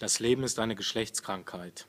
Das Leben ist eine Geschlechtskrankheit.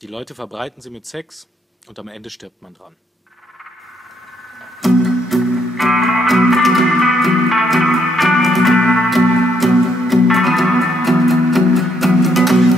Die Leute verbreiten sie mit Sex und am Ende stirbt man dran. The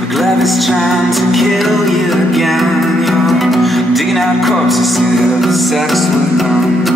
glove is trying to kill you again. You're digging out corpses to have sex with them.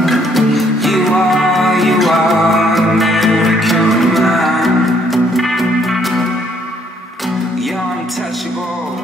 untouchable,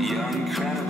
you're incredible.